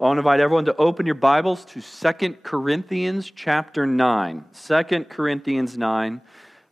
I want to invite everyone to open your Bibles to 2 Corinthians chapter 9. 2 Corinthians 9.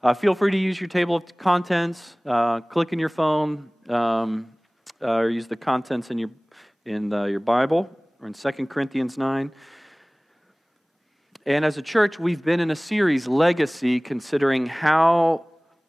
Uh, feel free to use your table of contents, uh, click in your phone, um, uh, or use the contents in your, in the, your Bible, or in 2 Corinthians 9. And as a church, we've been in a series, Legacy, considering how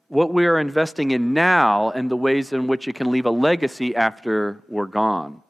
what we are investing in now and the ways in which it can leave a legacy after we're gone.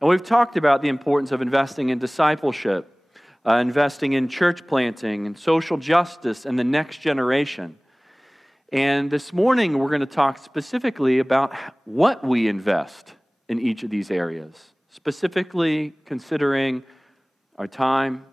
And we've talked about the importance of investing in discipleship, uh, investing in church planting and social justice and the next generation. And this morning, we're going to talk specifically about what we invest in each of these areas, specifically considering our time,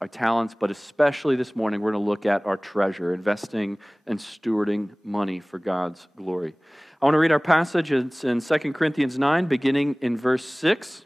our talents, but especially this morning, we're going to look at our treasure, investing and stewarding money for God's glory. I want to read our passage. It's in 2 Corinthians 9, beginning in verse 6.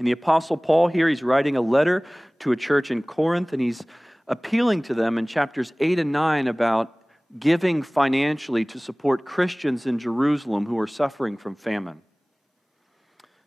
And the Apostle Paul here, he's writing a letter to a church in Corinth, and he's appealing to them in chapters 8 and 9 about giving financially to support Christians in Jerusalem who are suffering from famine.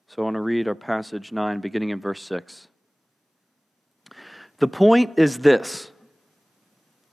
So I want to read our passage 9, beginning in verse 6. The point is this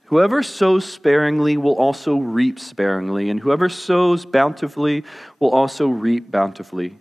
Whoever sows sparingly will also reap sparingly, and whoever sows bountifully will also reap bountifully.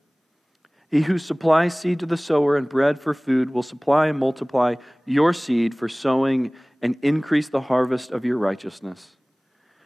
He who supplies seed to the sower and bread for food will supply and multiply your seed for sowing and increase the harvest of your righteousness.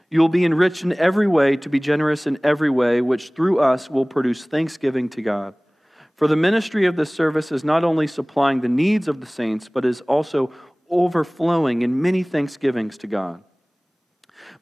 You will be enriched in every way to be generous in every way, which through us will produce thanksgiving to God. For the ministry of this service is not only supplying the needs of the saints, but is also overflowing in many thanksgivings to God.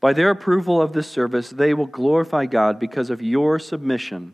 By their approval of this service, they will glorify God because of your submission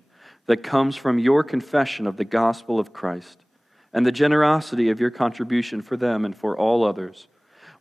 that comes from your confession of the gospel of Christ and the generosity of your contribution for them and for all others,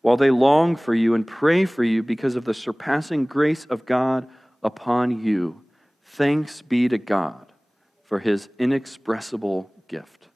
while they long for you and pray for you because of the surpassing grace of God upon you. Thanks be to God for his inexpressible gift.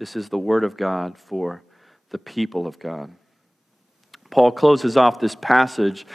This is the word of God for the people of God. Paul closes off this passage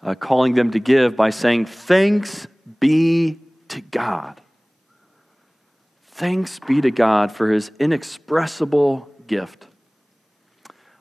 uh, calling them to give by saying, Thanks be to God. Thanks be to God for his inexpressible gift.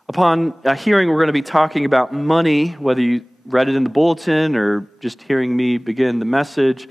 Upon a hearing, we're going to be talking about money, whether you read it in the bulletin or just hearing me begin the message.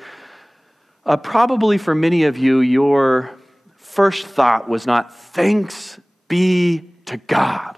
Uh, probably for many of you, your first thought was not, thanks be to God.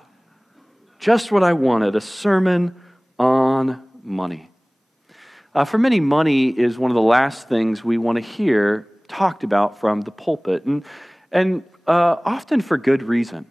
Just what I wanted a sermon on money. Uh, for many, money is one of the last things we want to hear talked about from the pulpit, and, and uh, often for good reason.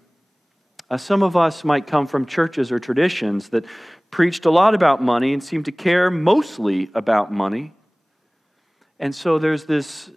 Uh, some of us might come from churches or traditions that preached a lot about money and seemed to care mostly about money. And so there's this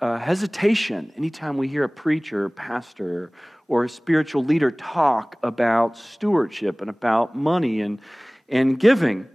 uh, hesitation anytime we hear a preacher, pastor, or a spiritual leader talk about stewardship and about money and, and giving.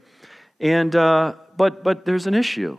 And, uh, but, but there's an issue,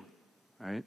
right?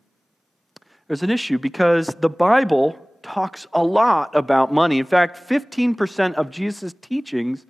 There's an issue because the Bible talks a lot about money. In fact, 15% of Jesus' teachings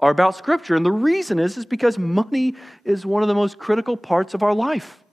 are about Scripture. And the reason is, is because money is one of the most critical parts of our life.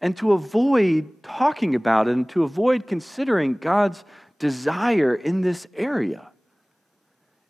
And to avoid talking about it and to avoid considering God's desire in this area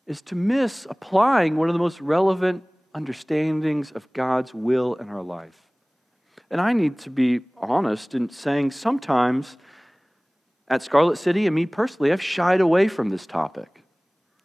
is to miss applying one of the most relevant understandings of God's will in our life. And I need to be honest in saying sometimes at Scarlet City, and me personally, I've shied away from this topic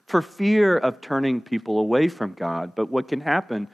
for fear of turning people away from God. But what can happen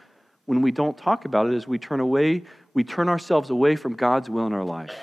when we don't talk about it is we turn away, we turn ourselves away from God's will in our life.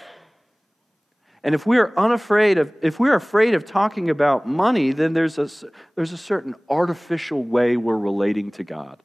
And if we're unafraid of, if we're afraid of talking about money, then there's a, there's a certain artificial way we're relating to God.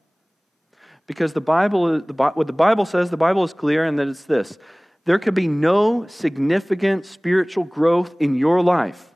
Because the Bible, what the Bible says, the Bible is clear, and that it's this there could be no significant spiritual growth in your life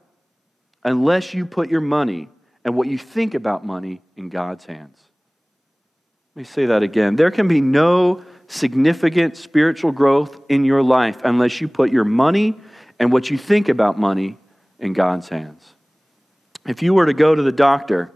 unless you put your money and what you think about money in God's hands. Let me say that again. There can be no significant spiritual growth in your life unless you put your money and what you think about money in God's hands. If you were to go to the doctor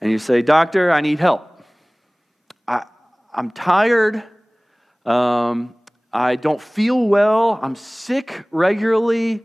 and you say, Doctor, I need help. I, I'm tired. Um, I don't feel well. I'm sick regularly.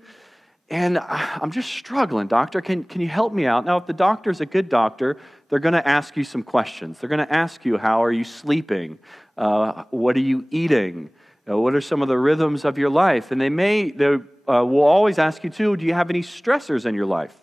And I'm just struggling, doctor. Can, can you help me out? Now, if the doctor's a good doctor, they're going to ask you some questions. They're going to ask you, How are you sleeping? Uh, what are you eating? Uh, what are some of the rhythms of your life? And they may, they uh, will always ask you, too, Do you have any stressors in your life?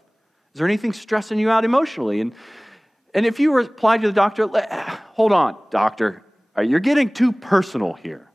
Is there anything stressing you out emotionally? And, and if you reply to the doctor, Hold on, doctor, you're getting too personal here.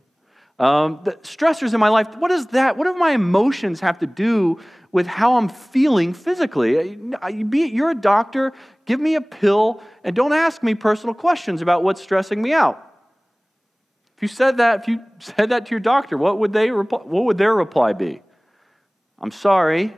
Um, the stressors in my life, what is that? What do my emotions have to do with how I'm feeling physically? You're a doctor, give me a pill, and don't ask me personal questions about what's stressing me out. If you said that, if you said that to your doctor, what would, they what would their reply be? I'm sorry,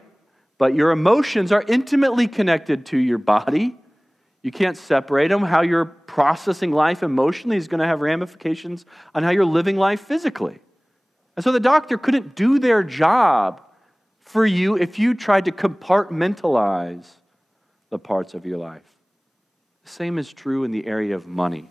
but your emotions are intimately connected to your body. You can't separate them. How you're processing life emotionally is going to have ramifications on how you're living life physically. And so the doctor couldn't do their job for you if you tried to compartmentalize the parts of your life. The same is true in the area of money.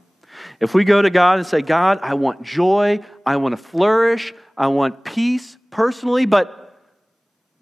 If we go to God and say, God, I want joy, I want to flourish, I want peace personally, but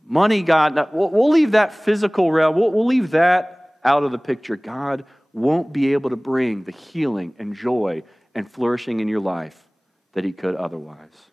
money, God, we'll, leave that physical realm, we'll leave that out of the picture, God won't be able to bring the healing and joy and flourishing in your life that He could otherwise.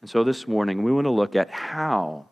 And so this morning, we want to look at how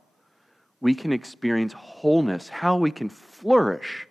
we can experience wholeness, how we can flourish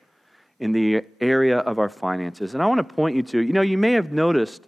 in the area of our finances. And I want to point you to, you know, you may have noticed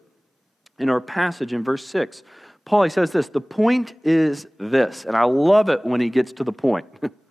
in our passage in verse 6, Paul he says this, the point is this, and I love it when he gets to the point.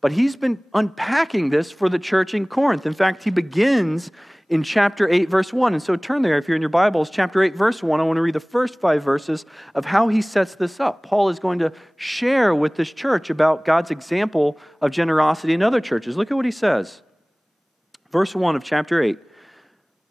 But he's been unpacking this for the church in Corinth. In fact, he begins in chapter 8, verse 1. And so turn there if you're in your Bibles, chapter 8, verse 1. I want to read the first five verses of how he sets this up. Paul is going to share with this church about God's example of generosity in other churches. Look at what he says. Verse 1 of chapter 8.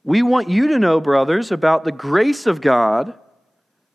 We want you to know, brothers, about the grace of God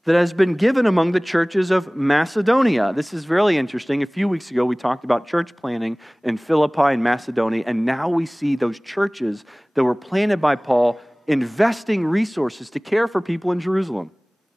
that has been given among the churches of Macedonia. This is really interesting. A few weeks ago, we talked about church planting in Philippi and Macedonia, and now we see those churches that were planted by Paul investing resources to care for people in Jerusalem.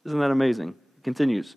Isn't that amazing? It continues.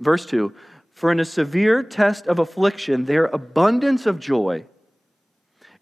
Verse 2 For in a severe test of affliction, their abundance of joy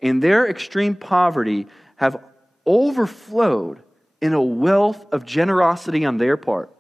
and their extreme poverty have overflowed in a wealth of generosity on their part.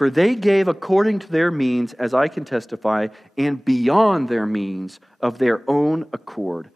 For they gave according to their means, as I can testify, and beyond their means of their own accord,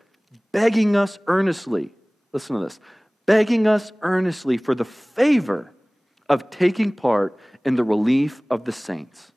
begging us earnestly, listen to this, begging us earnestly for the favor of taking part in the relief of the saints.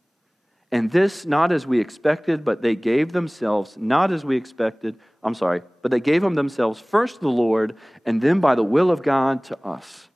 And this not as we expected, but they gave themselves, not as we expected, I'm sorry, but they gave them themselves first to the Lord, and then by the will of God to us.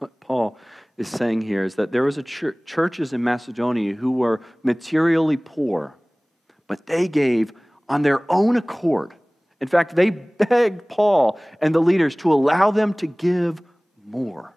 Paul is saying here is that there was a ch- churches in Macedonia who were materially poor, but they gave on their own accord. In fact, they begged Paul and the leaders to allow them to give more.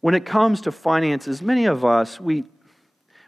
When it comes to finances, many of us, we,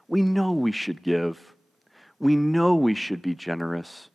we know we should give. We know we should be generous.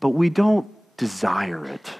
But we don't desire it.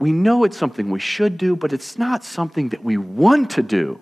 We know it's something we should do, but it's not something that we want to do.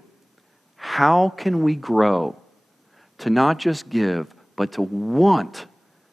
How can we grow to not just give, but to want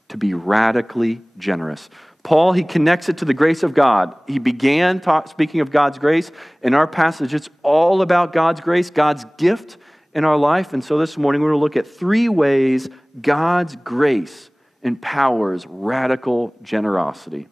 to be radically generous? Paul, he connects it to the grace of God. He began talk, speaking of God's grace. In our passage, it's all about God's grace, God's gift in our life. And so this morning, we're going to look at three ways God's grace empowers radical generosity.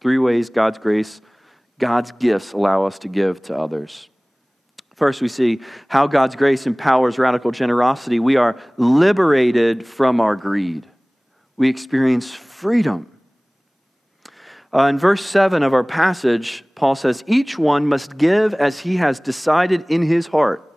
Three ways God's grace God's gifts allow us to give to others. First, we see how God's grace empowers radical generosity. We are liberated from our greed, we experience freedom. Uh, in verse 7 of our passage, Paul says, Each one must give as he has decided in his heart,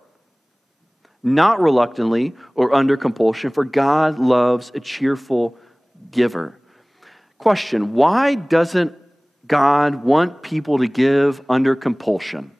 not reluctantly or under compulsion, for God loves a cheerful giver. Question Why doesn't God want people to give under compulsion?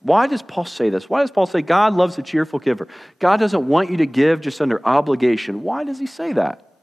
Why does Paul say this? Why does Paul say God loves a cheerful giver? God doesn't want you to give just under obligation. Why does he say that?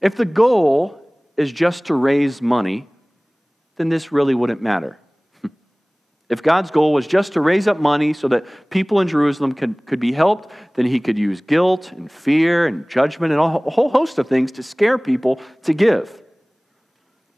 If the goal is just to raise money, then this really wouldn't matter. if God's goal was just to raise up money so that people in Jerusalem could, could be helped, then he could use guilt and fear and judgment and a whole host of things to scare people to give.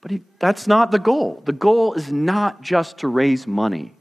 But he, that's not the goal. The goal is not just to raise money.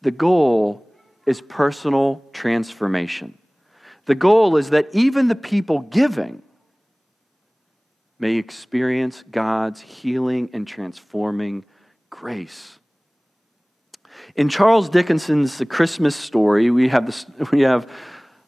The goal is personal transformation. The goal is that even the people giving may experience God's healing and transforming grace. In Charles Dickens's The Christmas Story, we have, the, we have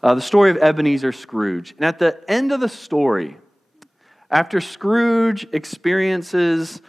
uh, the story of Ebenezer Scrooge. And at the end of the story, after Scrooge experiences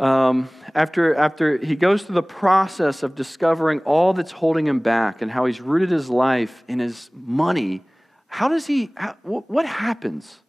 um, after, after he goes through the process of discovering all that's holding him back and how he's rooted his life in his money, how does he, how, what happens?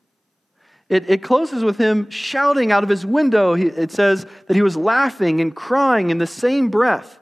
It, it closes with him shouting out of his window. He, it says that he was laughing and crying in the same breath.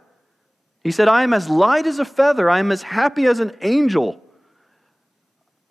He said, I am as light as a feather, I am as happy as an angel.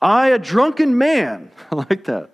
I, a drunken man, I like that.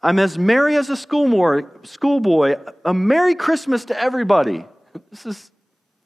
I'm as merry as a schoolboy. A Merry Christmas to everybody. This is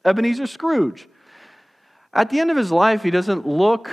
Ebenezer Scrooge. At the end of his life, he doesn't look,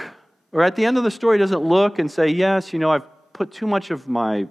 or at the end of the story, he doesn't look and say, Yes, you know, I've put too much of my,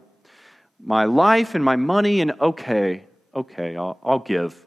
my life and my money, and okay, okay, I'll, I'll give.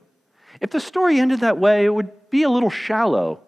If the story ended that way, it would be a little shallow.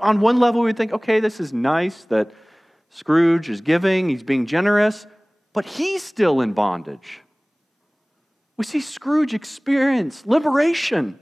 On one level, we would think, okay, this is nice that Scrooge is giving, he's being generous but he's still in bondage. We see Scrooge experience liberation.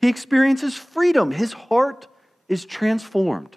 He experiences freedom. His heart is transformed.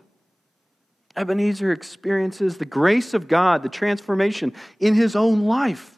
Ebenezer experiences the grace of God, the transformation in his own life.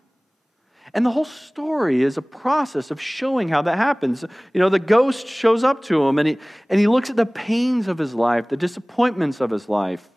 And the whole story is a process of showing how that happens. You know, the ghost shows up to him and he, and he looks at the pains of his life, the disappointments of his life.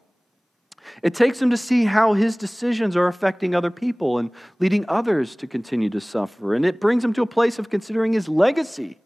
It takes him to see how his decisions are affecting other people and leading others to continue to suffer. And it brings him to a place of considering his legacy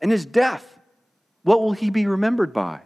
and his death. What will he be remembered by?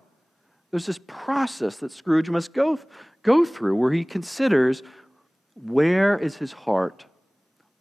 There's this process that Scrooge must go, go through where he considers where is his heart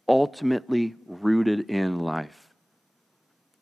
ultimately rooted in life.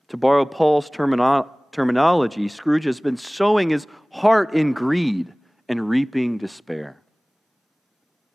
To borrow Paul's termino- terminology, Scrooge has been sowing his heart in greed and reaping despair.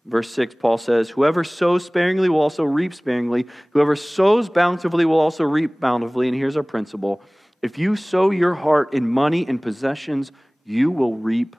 Verse 6, Paul says, Whoever sows sparingly will also reap sparingly. Whoever sows bountifully will also reap bountifully. And here's our principle if you sow your heart in money and possessions, you will reap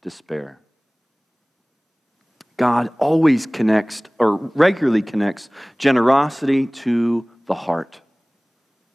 despair. God always connects, or regularly connects, generosity to the heart.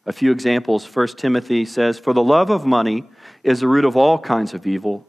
A few examples. 1 Timothy says, For the love of money is the root of all kinds of evil.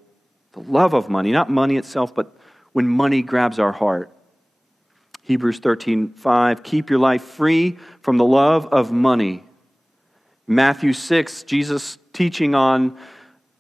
The love of money, not money itself, but when money grabs our heart. Hebrews 13, 5, keep your life free from the love of money. Matthew 6, Jesus teaching on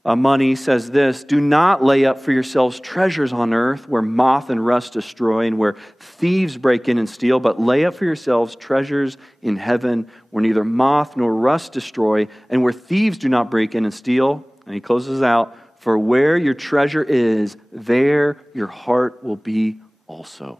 uh, money says this Do not lay up for yourselves treasures on earth where moth and rust destroy and where thieves break in and steal, but lay up for yourselves treasures in heaven where neither moth nor rust destroy and where thieves do not break in and steal. And he closes out for where your treasure is, there your heart will be also.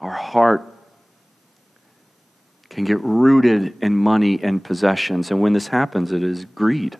Our heart can get rooted in money and possessions. And when this happens, it is greed.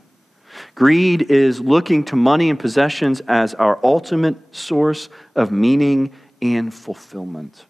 Greed is looking to money and possessions as our ultimate source of meaning and fulfillment.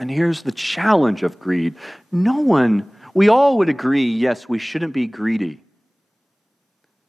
And here's the challenge of greed no one, we all would agree, yes, we shouldn't be greedy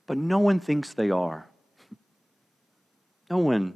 but no one thinks they are. No one.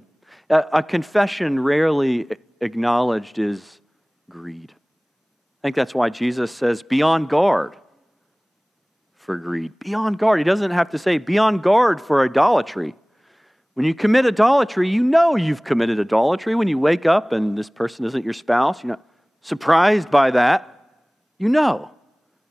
A, confession rarely acknowledged is greed. I think that's why Jesus says, be on guard for greed. Be on guard. He doesn't have to say, be on guard for idolatry. When you commit idolatry, you know you've committed idolatry. When you wake up and this person isn't your spouse, you're not surprised by that. You know.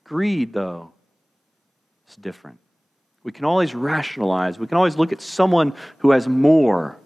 Greed, though, is different. We can always rationalize. We can always look at someone who has more.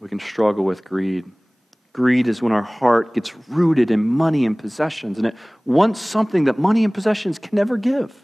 We can struggle with greed. Greed is when our heart gets rooted in money and possessions, and it wants something that money and possessions can never give.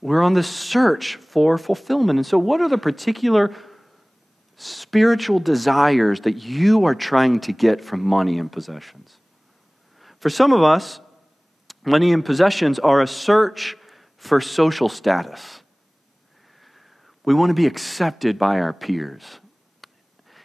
We're on this search for fulfillment. And so, what are the particular spiritual desires that you are trying to get from money and possessions? For some of us, money and possessions are a search for social status. We want to be accepted by our peers.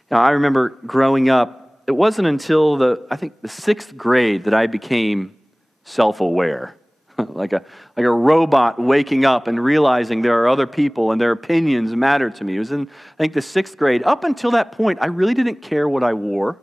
Now, I remember growing up, it wasn't until the, I think, the sixth grade that I became self aware. like, a, like a robot waking up and realizing there are other people and their opinions matter to me. It was in, I think, the sixth grade. Up until that point, I really didn't care what I wore.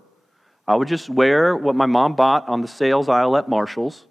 I would just wear what my mom bought on the sales aisle at Marshall's.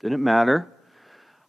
Didn't matter.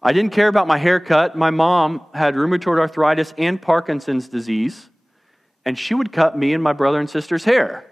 I didn't care about my haircut. My mom had rheumatoid arthritis and Parkinson's disease, and she would cut me and my brother and sister's hair.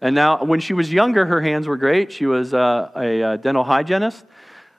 And now, when she was younger, her hands were great. She was uh, a, a dental hygienist.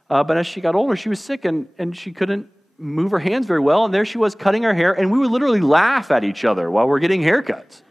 Uh, but as she got older, she was sick and, and she couldn't move her hands very well. And there she was cutting her hair, and we would literally laugh at each other while we're getting haircuts.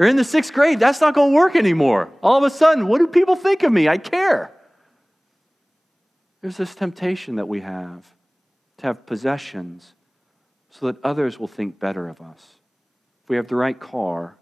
Or in the sixth grade, that's not going to work anymore. All of a sudden, what do people think of me? I care. There's this temptation that we have to have possessions so that others will think better of us. If we have the right car,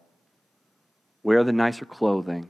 wear the nicer clothing,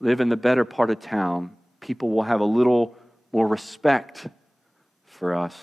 live in the better part of town, people will have a little more respect for us?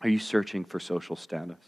Are you searching for social status?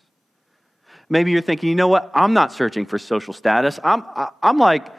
Maybe you're thinking, you know what? I'm not searching for social status. I'm, I'm like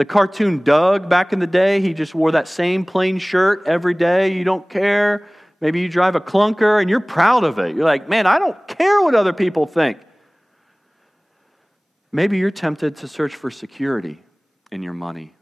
the cartoon Doug back in the day. He just wore that same plain shirt every day. You don't care. Maybe you drive a clunker and you're proud of it. You're like, man, I don't care what other people think. Maybe you're tempted to search for security in your money.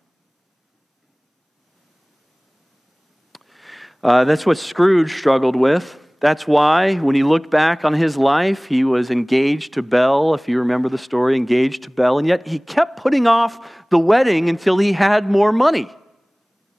Uh, that's what Scrooge struggled with. That's why, when he looked back on his life, he was engaged to Belle, if you remember the story, engaged to Belle, and yet he kept putting off the wedding until he had more money.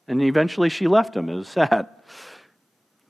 And eventually she left him. It was sad.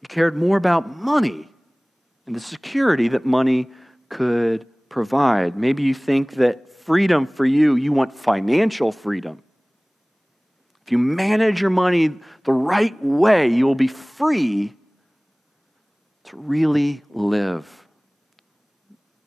He cared more about money and the security that money could provide. Maybe you think that freedom for you, you want financial freedom. If you manage your money the right way, you will be free to really live.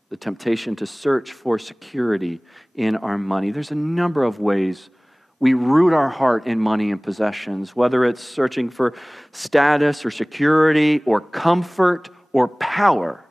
The temptation to search for security in our money. There's a number of ways we root our heart in money and possessions, whether it's searching for status or security or comfort or power.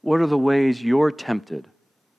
What are the ways you're tempted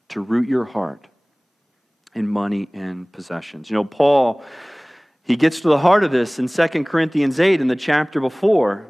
to root your heart in money and possessions? You know, Paul he gets to the heart of this in 2 Corinthians 8 in the chapter before,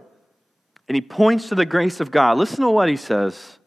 and he points to the grace of God. Listen to what he says.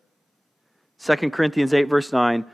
2 Corinthians 8, verse 9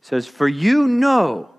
says, For you know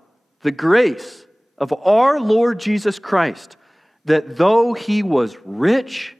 the grace of our Lord Jesus Christ, that though he was rich,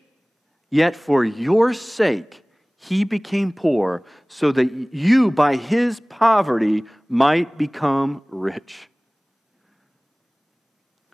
yet for your sake he became poor, so that you by his poverty might become rich.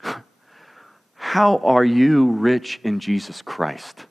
How are you rich in Jesus Christ?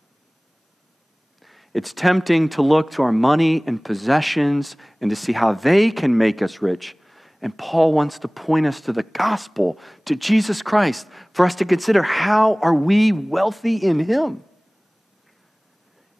It's tempting to look to our money and possessions and to see how they can make us rich. And Paul wants to point us to the gospel, to Jesus Christ, for us to consider how are we wealthy in him?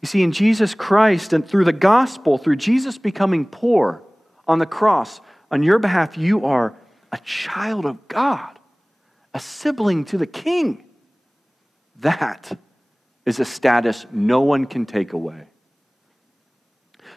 You see, in Jesus Christ and through the gospel, through Jesus becoming poor on the cross, on your behalf, you are a child of God, a sibling to the king. That is a status no one can take away.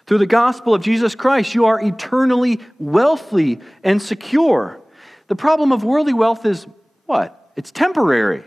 Through the gospel of Jesus Christ, you are eternally wealthy and secure. The problem of worldly wealth is what? It's temporary.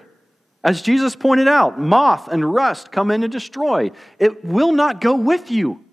As Jesus pointed out, moth and rust come in and destroy. It will not go with you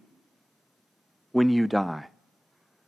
when you die.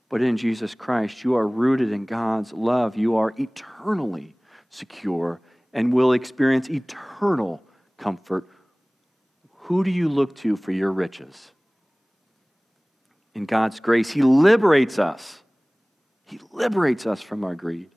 But in Jesus Christ, you are rooted in God's love. You are eternally secure and will experience eternal comfort. Who do you look to for your riches? In God's grace, He liberates us. He liberates us from our greed.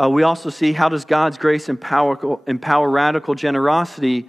Uh, we also see how does God's grace empower, empower radical generosity?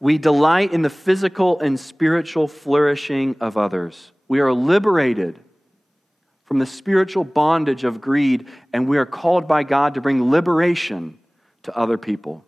We delight in the physical and spiritual flourishing of others. We are liberated from the spiritual bondage of greed, and we are called by God to bring liberation to other people.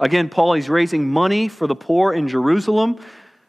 Again, Paul, he's raising money for the poor in Jerusalem.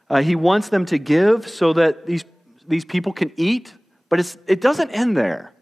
Uh, he wants them to give so that these, these people can eat, but it doesn't end there.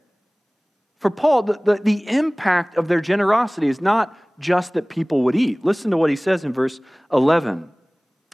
For Paul, the, the, the impact of their generosity is not just that people would eat. Listen to what he says in verse 11.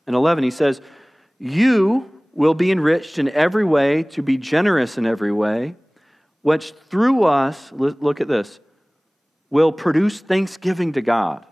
In 11, he says, You will be enriched in every way to be generous in every way, which through us, look at this, will produce thanksgiving to God.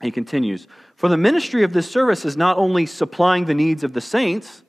He continues, For the ministry of this service is not only supplying the needs of the saints,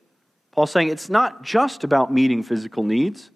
Paul's saying it's not just about meeting physical needs,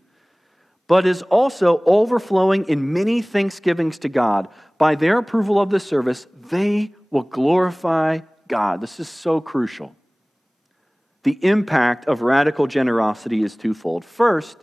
but is also overflowing in many thanksgivings to God. By their approval of this service, they will glorify God. This is so crucial. The impact of radical generosity is twofold. First,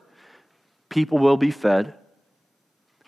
people will be fed,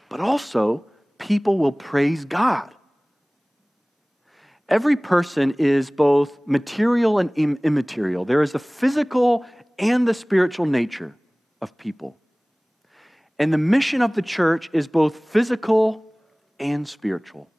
but also people will praise God. Every person is both material and immaterial. There is the physical and the spiritual nature of people. And the mission of the church is both physical and spiritual.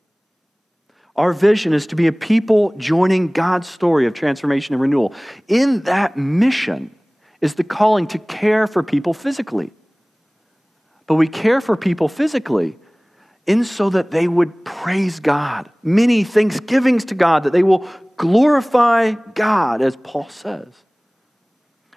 Our vision is to be a people joining God's story of transformation and renewal. In that mission is the calling to care for people physically. But we care for people physically in so that they would praise God. Many thanksgivings to God, that they will glorify God, as Paul says.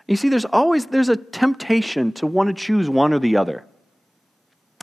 You see, there's always there's a temptation to want to choose one or the other.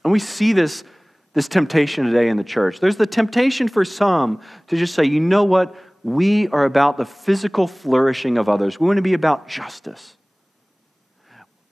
And we see this, this temptation today in the church. There's the temptation for some to just say, you know what? We are about the physical flourishing of others. We want to be about justice.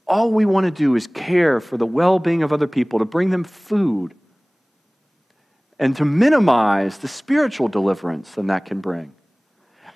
All we want to do is care for the well being of other people, to bring them food, and to minimize the spiritual deliverance that that can bring.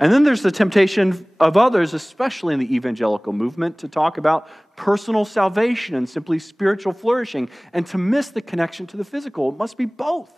And then there's the temptation of others, especially in the evangelical movement, to talk about personal salvation and simply spiritual flourishing and to miss the connection to the physical. It must be both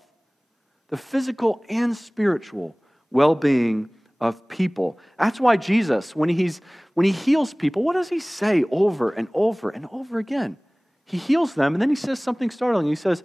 the physical and spiritual well being of people. That's why Jesus, when, he's, when he heals people, what does he say over and over and over again? He heals them, and then he says something startling. He says,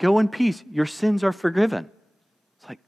Go in peace, your sins are forgiven. It's like,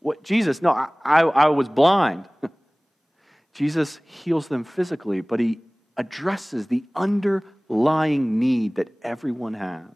what, Jesus, no, I, I, I was blind. Jesus heals them physically, but he addresses the underlying need that everyone has.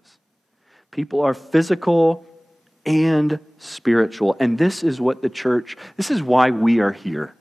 People are physical and spiritual. And this is what the church, this is why we are here.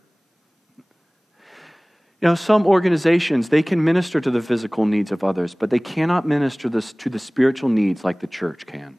You know, some organizations, they can minister to the physical needs of others, but they cannot minister this to the spiritual needs like the church can.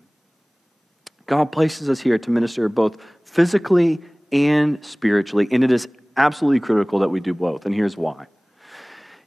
God places us here to minister both physically and spiritually, and it is absolutely critical that we do both, and here's why.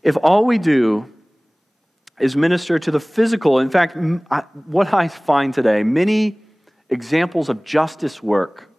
If all we do is minister to the physical, in fact, what I find today, many examples of justice work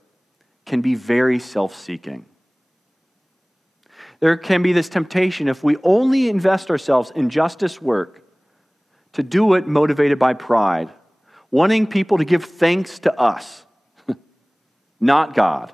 can be very self seeking. There can be this temptation if we only invest ourselves in justice work to do it motivated by pride wanting people to give thanks to us, not God.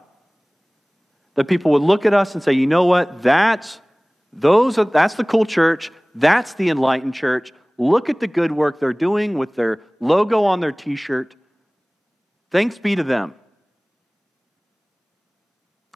That people would look at us and say, you know what, that's, those are, that's the cool church, that's the enlightened church. Look at the good work they're doing with their logo on their t shirt. Thanks be to them.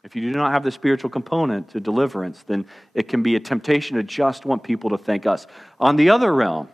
If you do not have the spiritual component to deliverance, then it can be a temptation to just want people to thank us. On the other realm,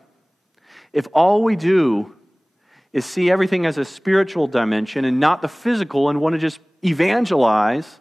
if all we do is see everything as a spiritual dimension and not the physical and want to just evangelize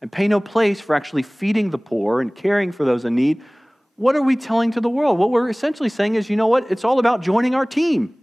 and pay no place for actually feeding the poor and caring for those in need, what are we telling to the world? What we're essentially saying is, you know what? It's all about joining our team.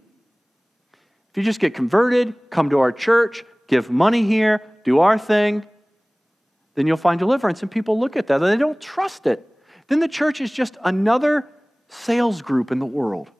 If you just get converted, come to our church, give money here, do our thing, then you'll find deliverance. And people look at that and they don't trust it. Then the church is just another sales group in the world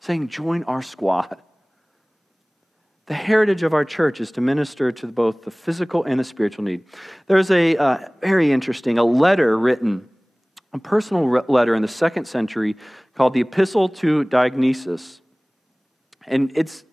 saying, Join our squad. The heritage of our church is to minister to both the physical and the spiritual need. There's a uh, very interesting, a letter written, a personal letter in the second century called the Epistle to Diognetus. And it's,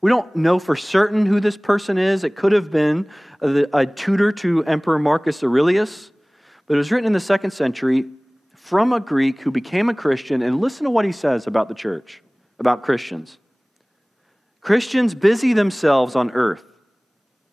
we don't know for certain who this person is. It could have been a, a tutor to Emperor Marcus Aurelius, but it was written in the second century from a Greek who became a Christian, and listen to what he says about the church, about Christians. Christians busy themselves on earth,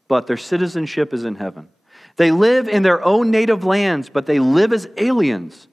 but their citizenship is in heaven. They live in their own native lands, but they live as aliens.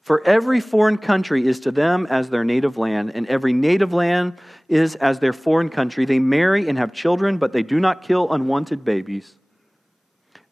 For every foreign country is to them as their native land, and every native land is as their foreign country. They marry and have children, but they do not kill unwanted babies.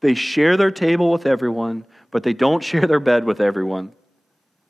They share their table with everyone, but they don't share their bed with everyone.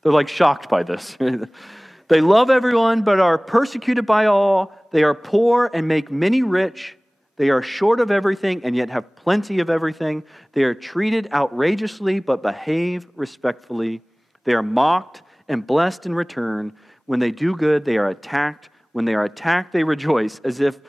They're like shocked by this. they love everyone, but are persecuted by all. They are poor and make many rich. They are short of everything and yet have plenty of everything. They are treated outrageously, but behave respectfully. They are mocked and blessed in return. When they do good, they are attacked. When they are attacked, they rejoice as if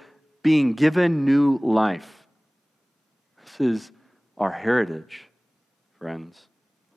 being given new life. This is our heritage, friends.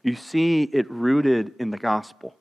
You see it rooted in the gospel.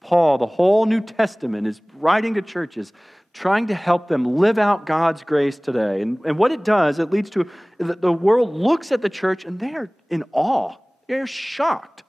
Paul, the whole New Testament, is writing to churches trying to help them live out God's grace today. And, and what it does, it leads to the world looks at the church and they're in awe. They're shocked.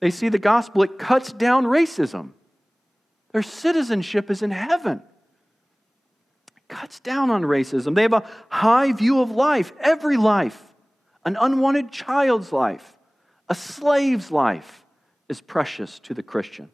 They see the gospel, it cuts down racism. Their citizenship is in heaven. It cuts down on racism. They have a high view of life, every life, an unwanted child's life, a slave's life is precious to the Christian.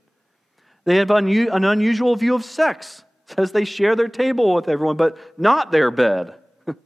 They have an unusual view of sex. It says they share their table with everyone, but not their bed.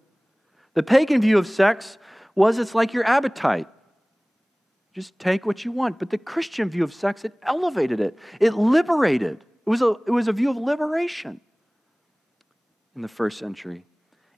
the pagan view of sex was it's like your appetite. Just take what you want. But the Christian view of sex, it elevated it, it liberated. It was a, it was a view of liberation in the first century.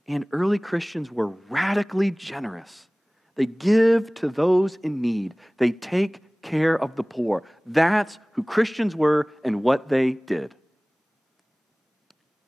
And early Christians were radically generous. They give to those in need, they take care of the poor. That's who Christians were and what they did.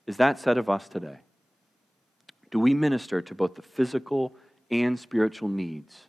Is that said of us today? Do we minister to both the physical and spiritual needs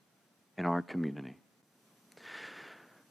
in our community?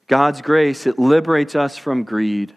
God's grace, it liberates us from greed.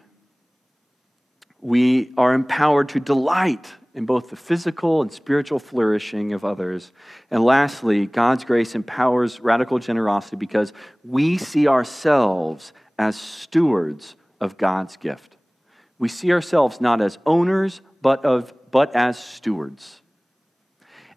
We are empowered to delight in both the physical and spiritual flourishing of others. And lastly, God's grace empowers radical generosity because we see ourselves as stewards of God's gift. We see ourselves not as owners, but, of, but as stewards.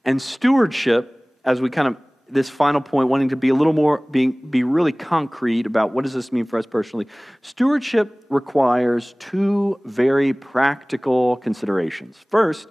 And stewardship, as we kind of this final point, wanting to be a little more, being, be really concrete about what does this mean for us personally. Stewardship requires two very practical considerations. First,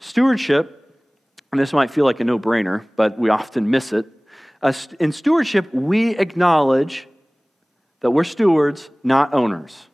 stewardship, and this might feel like a no brainer, but we often miss it. In stewardship, we acknowledge that we're stewards, not owners.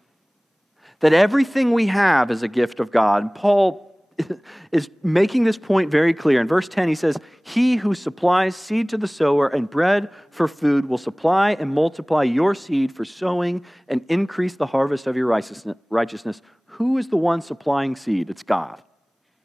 That everything we have is a gift of God. Paul is making this point very clear. In verse 10, he says, He who supplies seed to the sower and bread for food will supply and multiply your seed for sowing and increase the harvest of your righteousness. Who is the one supplying seed? It's God.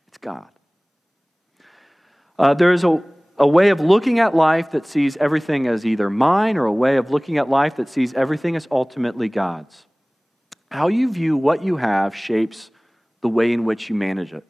It's God. Uh, there is a, a way of looking at life that sees everything as either mine or a way of looking at life that sees everything as ultimately God's. How you view what you have shapes the way in which you manage it.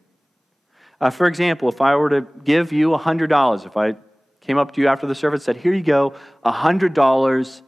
Uh, for example, if I were to give you $100, if I came up to you after the service and said, Here you go, $100,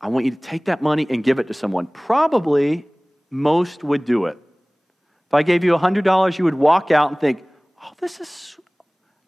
I want you to take that money and give it to someone. Probably most would do it. If I gave you $100, you would walk out and think, Oh, this is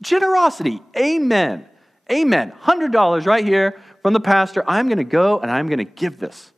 generosity. Amen. Amen. $100 right here from the pastor. I'm going to go and I'm going to give this.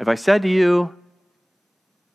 If I said to you,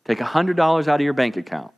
Take $100 out of your bank account,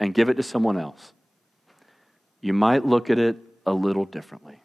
and give it to someone else, you might look at it a little differently.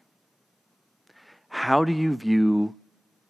How do you view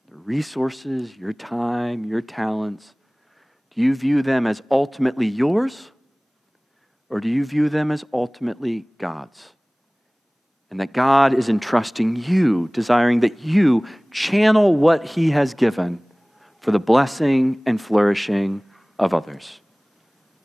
the resources, your time, your talents? Do you view them as ultimately yours? Or do you view them as ultimately God's? And that God is entrusting you, desiring that you channel what He has given for the blessing and flourishing of others.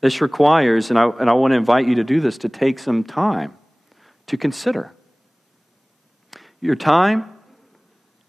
This requires, and I, and I want to invite you to do this, to take some time to consider your time,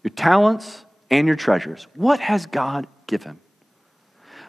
your talents, and your treasures. What has God given?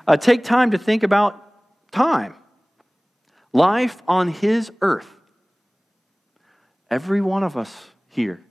Uh, take time to think about time, life on His earth. Every one of us here.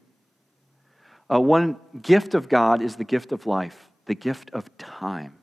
Uh, one gift of God is the gift of life. the gift of time.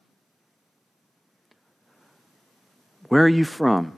Where are you from?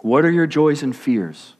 What are your joys and fears?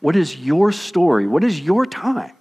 What is your story? What is your time?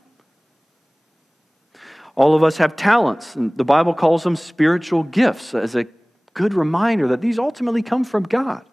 All of us have talents, and the Bible calls them spiritual gifts as a good reminder that these ultimately come from God.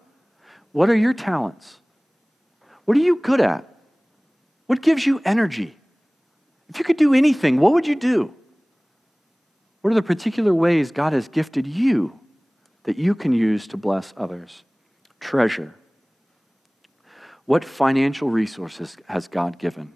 What are your talents? What are you good at? What gives you energy? If you could do anything, what would you do? What are the particular ways God has gifted you that you can use to bless others? Treasure. What financial resources has God given?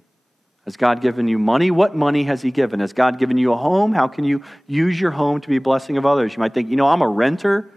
Has God given you money? What money has He given? Has God given you a home? How can you use your home to be a blessing of others? You might think, you know, I'm a renter,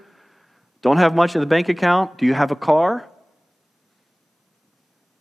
don't have much in the bank account. Do you have a car?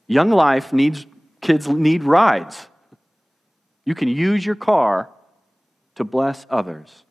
Young life needs, kids need rides. You can use your car to bless others.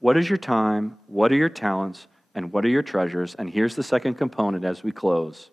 What is your time? What are your talents? And what are your treasures? And here's the second component as we close.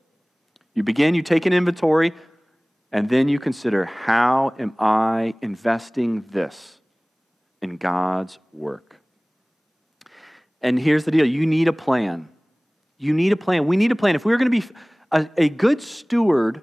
You begin, you take an inventory, and then you consider how am I investing this in God's work? And here's the deal you need a plan. You need a plan. We need a plan. If we're going to be a, a good steward,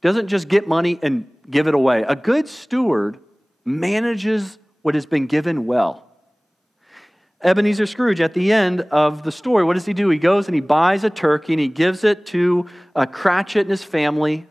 doesn't just get money and give it away. A good steward manages what has been given well. Ebenezer Scrooge, at the end of the story, what does he do? He goes and he buys a turkey and he gives it to uh, Cratchit and his family.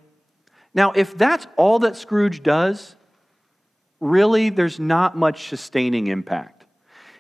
Now, if that's all that Scrooge does, really, there's not much sustaining impact.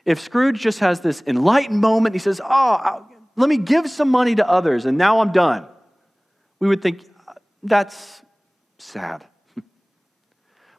If Scrooge just has this enlightened moment, he says, Oh, let me give some money to others, and now I'm done, we would think that's sad.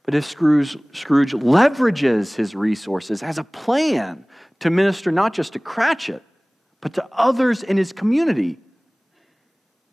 But if Scrooge, Scrooge leverages his resources as a plan to minister not just to Cratchit, but to others in his community,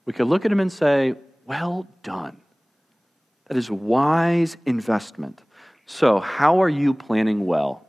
we could look at him and say, Well done. That is wise investment. So, how are you planning well?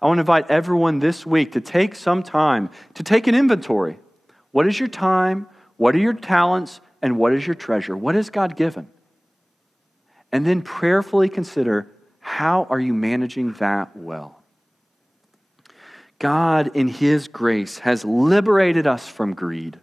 I want to invite everyone this week to take some time to take an inventory. What is your time? What are your talents? And what is your treasure? What has God given? And then prayerfully consider how are you managing that well? God, in His grace, has liberated us from greed.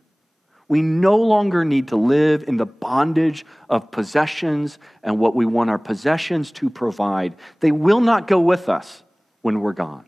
We no longer need to live in the bondage of possessions and what we want our possessions to provide. They will not go with us when we're gone.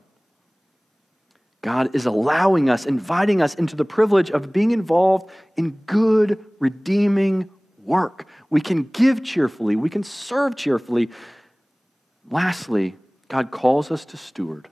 God is allowing us, inviting us into the privilege of being involved in good, redeeming work. We can give cheerfully, we can serve cheerfully. Lastly, God calls us to steward.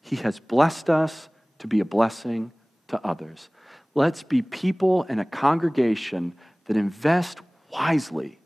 He has blessed us to be a blessing to others. Let's be people and a congregation that invest wisely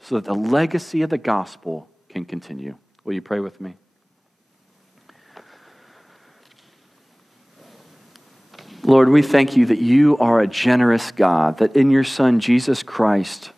so that the legacy of the gospel can continue. Will you pray with me? Lord, we thank you that you are a generous God, that in your Son, Jesus Christ,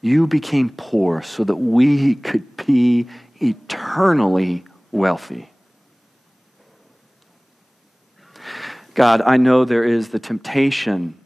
you became poor so that we could be eternally wealthy. God, I know there is the temptation,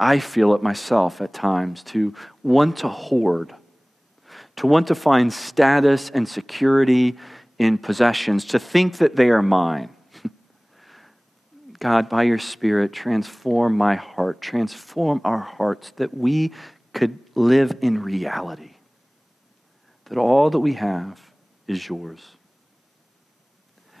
I feel it myself at times, to want to hoard, to want to find status and security in possessions, to think that they are mine. God, by your Spirit, transform my heart, transform our hearts that we could live in reality, that all that we have is yours.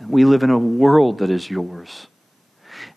And we live in a world that is yours.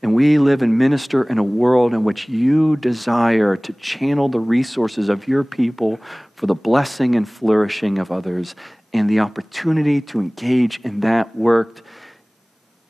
And we live and minister in a world in which you desire to channel the resources of your people for the blessing and flourishing of others. And the opportunity to engage in that work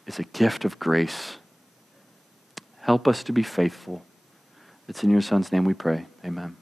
is a gift of grace. Help us to be faithful. It's in your Son's name we pray. Amen.